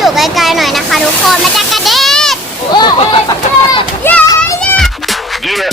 อยู่ไกลๆหน่อยนะคะทุกคนมันจะกระเด็นเย้เย้ Yeah.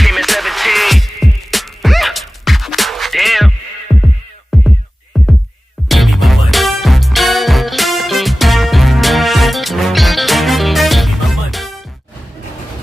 Came in 17. Damn. Give me my money. Give me my money.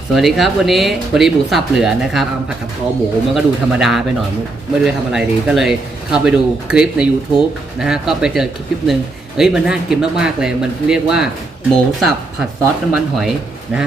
สวัสดีครับวันนี้วันนี้หมูสับเหลือนะครับทำผัดกะเพราหมูมันก็ดูธรรมดาไปหน่อยไม่รู้จะทำอะไรดีก็เลยเข้าไปดูคลิปใน YouTube นะฮะก็ไปเจอคลิปคลิปหนึ่ง เอ้ยมันน่ากินมากๆเลย มันเรียกว่า หมูสับผัดซอสน้ำมันหอยนะ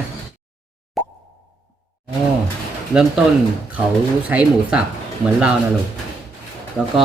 อ๋อเริ่มต้นเขาใช้หมูสับเหมือนเรานะลูกแล้วก็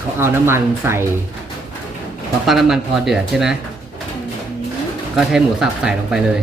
เขาเอาน้ำมันใส่พอตั้งน้ำมันพอเดือดใช่ไหมก็ใช้หมูสับใส่ลงไปเลย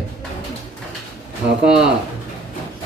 เขาก็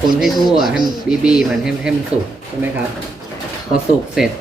คนให้ทั่วให้บีบีมันให้ให้มันสุกใช่ไหมครับ พอสุกเสร็จ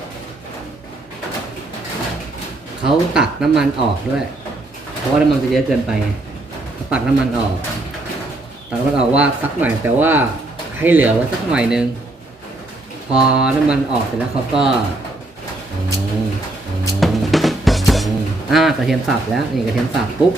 เขาตักน้ำมันออกด้วย เพราะว่าน้ำมันจะเยอะเกินไปไงเขาตักน้ำมันออกตักน้ำมันออกว่าสักหน่อยแต่ว่าให้เหลือไว้สักหน่อยนึงพอน้ำมันออกเสร็จแล้วเขาก็อืมอืมอืมอ่ากระเทียมสับแล้วนี่กระเทียมสับปุ๊บ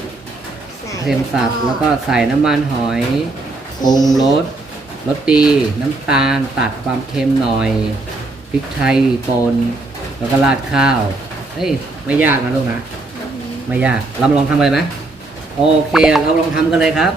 กระเทียมสับแล้วก็ใส่น้ำมันหอยปรุงรสรสดีน้ำตาลตัดความเค็มหน่อยพริกไทยป่นแล้วก็ราดข้าว เฮ้ยไม่ยากนะลูกนะ ไม่ยาก เรามาลองทำเลยไหมโอเค เราลองทำกันเลยครับ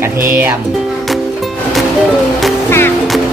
กระเทียม สับ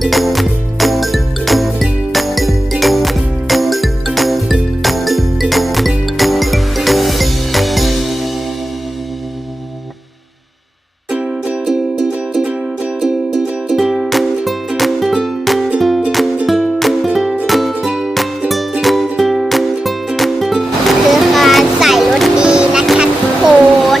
คะทุกคน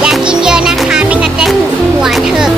อย่ากินเยอะนะคะ ไม่งั้นจะถึงหัวเถิก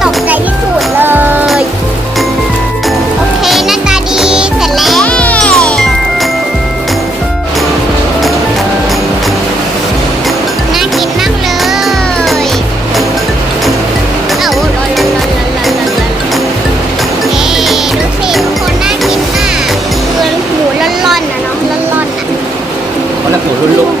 เพราะเราหมูรุ่นๆ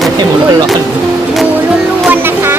ไม่ใช่หมูร้อนหมูล้วนๆนะคะ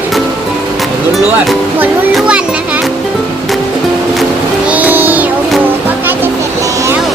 ๆหมูล้วนหมูล้วนๆนะคะ นี่โอ้โห ก็ใกล้จะเสร็จแล้ว ๆ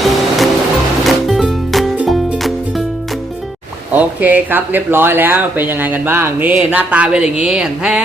โอเคครับเรียบร้อยแล้วเป็นยังไงกันบ้างนี่หน้าตาเป็นอย่างนี้แท้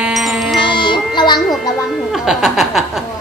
ระวังหุบระวังหุบระวังหุบด้วย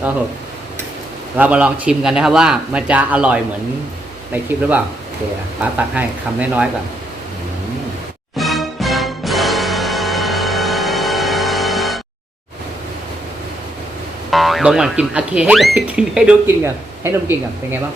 ก็เรามาลองชิมกันนะครับว่ามันจะอร่อยเหมือนในคลิปหรือเปล่าโอ เคนะป้าตักให้คำน้อยๆก่อนอืมดมก่อนกินโอเคให้ดูกินให้ดูกินกันให้นมกินกันเป็นไงบ้าง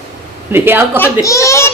เดี๋ยวก่อนดิกิน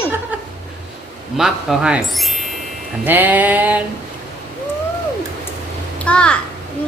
มักเขาให้อันแทนก็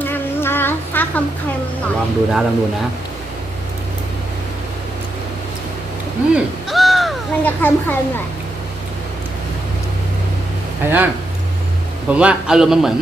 งามนะถ้าเค็มๆหน่อลอยงดูนะลองดูนะ อืมมันจะเค็มๆหน่อย ใช่นะผมว่าอารมณ์มันเหมือน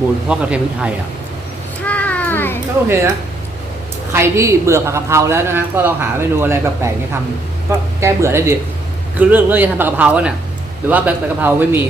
บูนพอกกระเทียมพริกไทยอะใช่ก็โอเคนะใครที่เบื่อผัดกะเพราแล้วนะฮะก็ลองหาเมนูอะไรแปลกๆให้ทำก็แก้เบื่อได้ดีคือเรื่องเรื่องจะทำผัดกะเพราอะเนี่ยหรือว่าผัดกะเพราไม่มี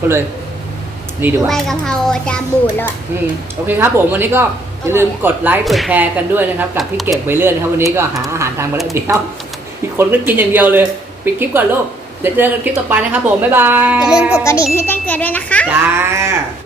ก็เลยนี่ดีกว่าใบกะเพราจะบูดแล้วอะอืมโอเคครับผมวันนี้ก็อย่าลืมกดไลค์กดแชร์กันด้วยนะครับ กับพี่เก็บไปเรื่อยนะครับวันนี้ก็หาอาหารทำมาแล้วเดี๋ยวอีกคนก็กินอย่างเดียวเลยปิดคลิปก่อนลูก เดี๋ยวเจอกันคลิปต่อไปนะครับผมบ๊ายบาอยย่าลืมกดกระดิ่งให้แจ้งเตือนด้วยนะคะ จ้า